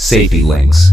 Safety Links.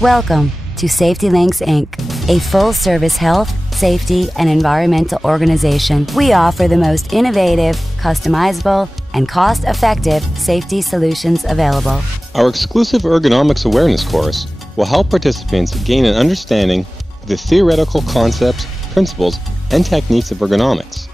Welcome to Safety Links Inc., a full service health, safety, and environmental organization. We offer the most innovative, customizable, and cost effective safety solutions available. Our exclusive ergonomics awareness course will help participants gain an understanding of the theoretical concepts, principles, and techniques of ergonomics.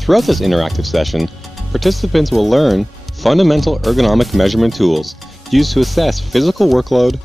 Throughout this interactive session, participants will learn fundamental ergonomic measurement tools used to assess physical workload,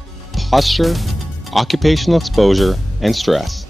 posture, occupational exposure, and stress.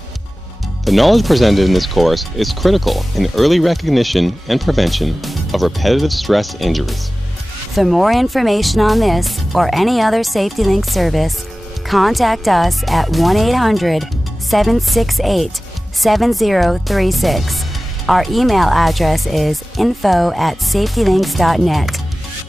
The knowledge presented in this course is critical in early recognition and prevention of repetitive stress injuries. For more information on this or any other Safety Link service, contact us at 1 800 768 7036. Our email address is info at safetylinks.net.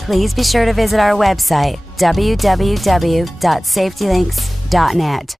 Please be sure to visit our website, www.safetylinks.net.